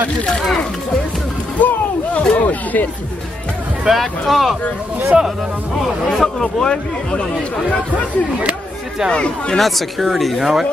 Oh shit. Back up. What's up? What's up, little boy? Sit down. You're not security, you know it?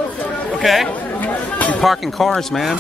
Okay. You're parking cars, man.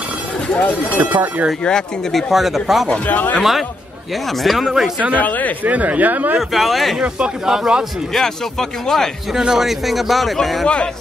You're part. You're you're acting to be part of the problem. Am I? Yeah, man. Stay on the way. Stay on there. Stay in there. Yeah, am I? You're a valet. And you're a fucking paparazzi. Yeah, so fucking what? You don't know anything about it, man. What?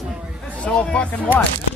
So fucking what?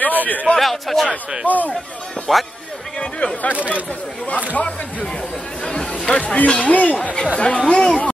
Yeah, I'll touch your face. What? I'm talking to you. Touch me. Be rude. Be rude.